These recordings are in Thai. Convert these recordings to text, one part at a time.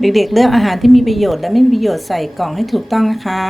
เด็กๆเลือกอาหารที่มีประโยชน์และไม่มีประโยชน์ใส่กล่องให้ถูกต้องนะคะ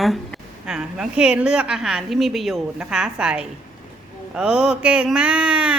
อ่าน้องเคนเลือกอาหารที่มีประโยชน์นะคะ ใส่โอ้เก่งมา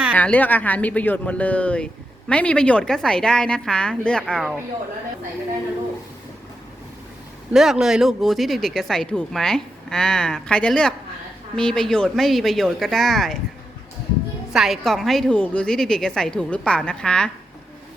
กอ่าเลือกอาหารมีประโยชน์หมดเลย ไม่มีประโยชน์ก็ใส่ได้นะคะ เลือกเอาประโยชน์แล้วใส่ก็ได้นะลูกเลือกเลยลูกดูที่เด็กๆจะใส่ถูกไหมอ่า ใครจะเลือกมีประโยชน์ไม่มีประโยชน์ก็ได้ ใส่กล่องให้ถูกดูสิเด็กๆจะใส่ถูกหรือเปล่านะคะ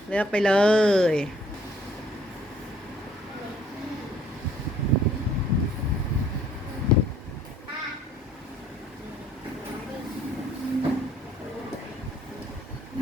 เลือกไปเลย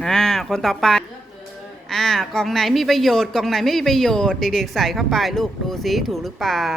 อ่าคนต่อไป อ่ากล่องไหนมีประโยชน์กล่องไหนไม่มีประโยชน์ เด็ก ๆ ใส่เข้าไปลูกดูซิถูกหรือเปล่า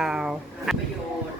ประโยชน์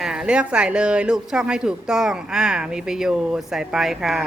อ่าเลือกใส่เลยลูกช่องให้ถูกต้อง อ่า มีประโยชน์ใส่ไปค่ะ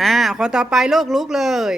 อ่าคนต่อไปลูกลุกเลย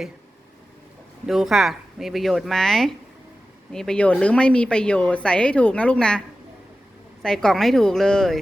ดูค่ะ มีประโยชน์ไหมมีประโยชน์หรือไม่มีประโยชน์ใส่ให้ถูกนะลูกนะ ใส่กล่องให้ถูกเลย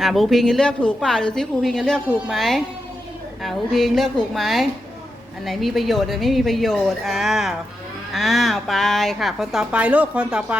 อ่าบูพิงจะเลือกถูกเปล่าดูซิบูพิงจะเลือกถูกไหมอ่าบูพิงเลือกถูกไหมอันไหนมีประโยชน์อันไหนไม่มีประโยชน์อ้าวอ้าวไปค่ะ คนต่อไปลูกคนต่อไป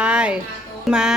มา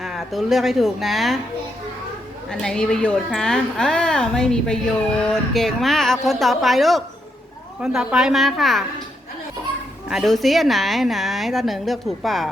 อ่าตูนเลือกให้ถูกนะ อันไหนมีประโยชน์คะอ้าวไม่มีประโยชน์เก่งมากเอาคนต่อไปลูกคนต่อไปมาค่ะอ่าดูซิอันไหนไหนตาหนึ่งเลือกถูกเปล่า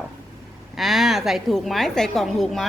อ่าใส่ถูกไหมใส่กล่องถูกไหม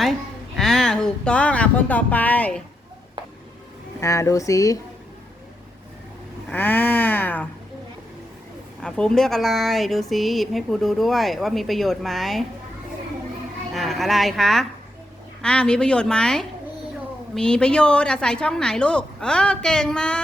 อ่าถูกต้องอะคนต่อไป อ่าดูสิอ้าวอ่าภูมิเลือกอะไรดูสิหยิบให้ครูดูด้วย ว่ามีประโยชน์ไหมอ่าอะไรคะอ่ามีประโยชน์ไหมมีประโยชน์อาศัยช่องไหนลูก เออเก่งมา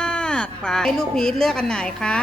กไปให้ลูกพีทเลือกอันไหนคะ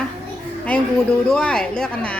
ให้ครูดูด้วยเลือกอันไหน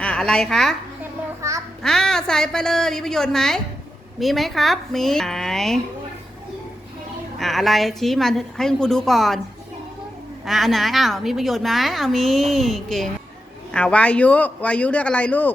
อ่าอะไรคะเต็มเลยครับอ่าใส่ไปเลยมีประโยชน์ไหม มีไหมครับ มีไหนอ่าอะไรชี้มาให้คุณครูดูก่อน อ่าอันไหนอ้าวมีประโยชน์ไหมอ้าวมีเก่งอ่าวายุวายุเลือกอะไรลูก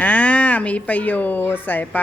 อ่ามีประโยชน์ใส่ไป